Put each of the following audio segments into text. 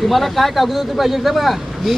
तुम्हाला काय कागदपत्र पाहिजे एकदा बघा. मी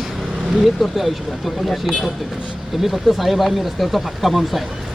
मी हेच करतोय आयुष्यभर. चोपन्न वर्ष हेच करतोय. तुम्ही फक्त साहेब आहे मी रस्त्यावरचा फटका माणूस आहे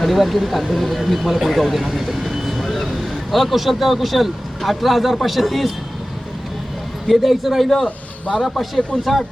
खडीवार केली कागदपत्र मी तुम्हाला कोण जाऊ देणार नाही. अकुशल ते अकुशल. अठरा हजार पाचशे तीस. ते द्यायचं राहिलं. बारा पाचशे एकोणसाठ.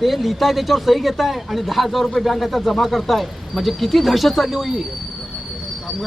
ते लिहिताय त्याच्यावर सही घेताय आणि दहा हजार रुपये बँक खात्यात जमा करताय. म्हणजे किती दहशत चालली होई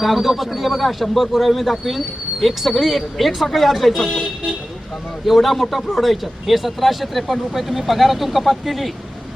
कागदोपत्री आहे बघा शंभर पुरावे मी दाखवीन. एक सगळी एक एक सकाळी आज जायचं एवढा मोठा फ्रॉड याच्यात. हे सतराशे त्रेपन्न रुपये तुम्ही पगारातून कपात केली.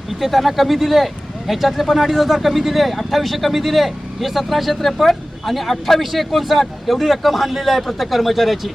इथे त्यांना कमी दिले. ह्याच्यातले पण अडीच हजार कमी दिले अठ्ठावीसशे कमी दिले. हे सतराशे त्रेपन्न आणि अठ्ठावीसशे एकोणसाठ एवढी रक्कम हाणलेली आहे प्रत्येक कर्मचाऱ्याची.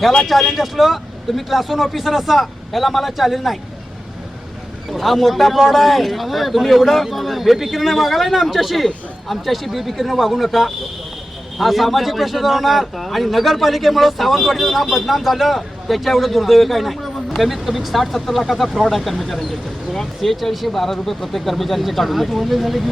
ह्याला चॅलेंज असलं तुम्ही क्लास वन ऑफिसर असा ह्याला मला चॅलेंज नाही. हा मोठा फ्रॉड आहे. तुम्ही एवढं बेफिकिरीने वागालाय ना आमच्याशी. आमच्याशी बेफिकिरीने वागू नका. हा सामाजिक प्रश्न होणार आणि नगरपालिकेमुळे सावंतवाडीचं नाव बदनाम झालं त्याच्या एवढं दुर्दैव काही नाही. कमीत कमी साठ सत्तर लाखाचा फ्रॉड आहे कर्मचाऱ्यांच्या सेहेचाळीसशे बारा रुपये प्रत्येक कर्मचाऱ्यांचे काढून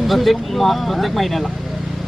प्रत्येक प्रत्येक महिन्याला.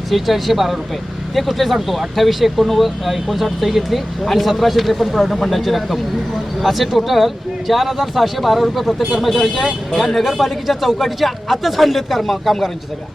सेहेचाळीसशे बारा रुपये. ते कुठले सांगतो? अठ्ठावीसशे एकोणनव्वद एकोणसाठ सही घेतली आणि सतराशे त्रेपन्न प्रॉव्हिडंट फंडाची रक्कम. असे टोटल चार हजार सहाशे बारा रुपये प्रत्येक कर्मचाऱ्यांचे या नगरपालिकेच्या चौकटीच्या आतच आणलेत कर्म कामगारांचे सगळ्या.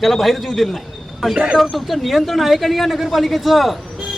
त्याला बाहेरच येऊ दिलं नाही. आणि त्याच्यावर तुमचं नियंत्रण आहे का नाही या नगरपालिकेचं?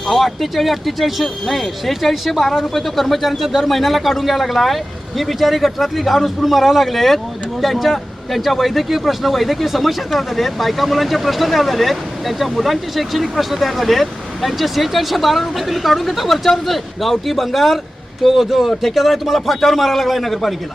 अहो अठ्ठेचाळीस अठ्ठेचाळीस नाही शेहेचाळीसशे बारा रुपये तो कर्मचाऱ्यांचा दर महिन्याला काढून घ्यायला लागलाय. ही बिचारी गटरातली घाण उचपून मारायला लागलेत. त्यांच्या त्यांच्या वैद्यकीय प्रश्न वैद्यकीय समस्या तयार झालेत. बायका मुलांचे प्रश्न तयार झालेत. त्यांच्या मुलांचे शैक्षणिक प्रश्न तयार झालेत. त्यांचे शेहेचाळीसशे बारा रुपये तुम्ही काढून घेता वरच्यावरच गावठी भंगार तो जो ठेकेदार आहे तुम्हाला फाट्यावर मारायला लागलाय नगरपालिकेला.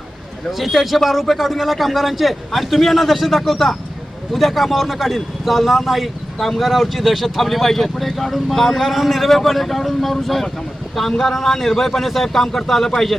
शेहेचाळीसशे बारा रुपये काढून गेला कामगारांचे. आणि तुम्ही यांना दर्शन दाखवता. उद्या कामावर काढील चालणार नाही. कामगारावरची दहशत थांबली पाहिजे. कामगारांना निर्भयपणे कामगारांना निर्भयपणे साहेब काम करता आलं पाहिजे.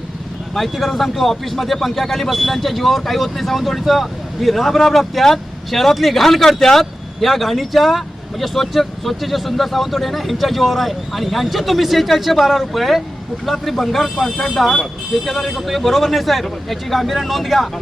माहिती करून सांगतो ऑफिसमध्ये पंख्याखाली बसलेल्यांच्या जीवावर काही होत नाही. सावंतवाडीचं ही राब राब राबत्यात शहरातली घाण काढत्यात या घाणीच्या म्हणजे स्वच्छ स्वच्छ जे सुंदर सावंतवाडी आहे ना ह्यांच्या जीवावर आहे. आणि ह्यांचे तुम्ही शेहेचाळीसशे बारा रुपये कुठला तरी बंगाल कॉन्ट्रॅक्टदार ठेकेदार करतो हे बरोबर नाही साहेब. याची गांभीर्याने नोंद घ्या.